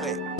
One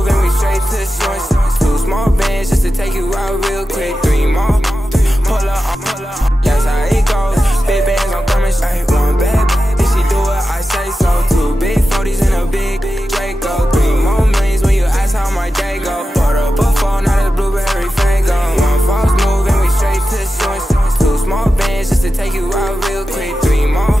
to take you out real quick. Three more,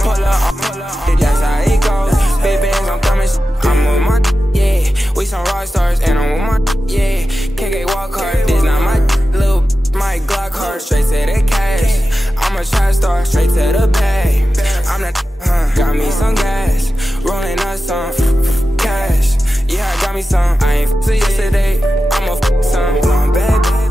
pull up, uh, pull up. That's how it goes. Big bands, I'm coming. I'm on my yeah. We some rock stars and I'm on my yeah. KK walk hard. This not my little my Glock hard. Straight to the cash. I'm a trap star. Straight to the bag. I'm the huh. Got me some gas.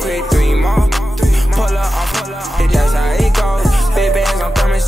Quick. Three more, pull up, I'm pull up. That's how it goes. Big bands, I'm coming.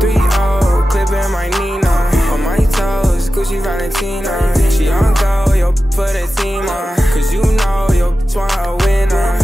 Three O, clipping my Nina. On my toes, Gucci Valentino. She on go, yo, for the team, uh. Cause you know, yo, want a winner.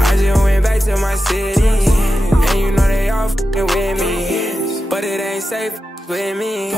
I just went back to my city. And you know they all fing with me. But it ain't safe with me.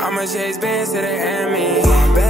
I'ma chase bands to the. Bad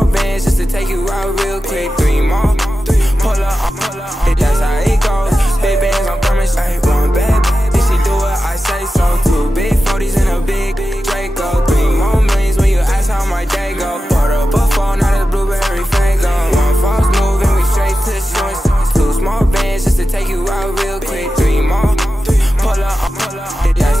That's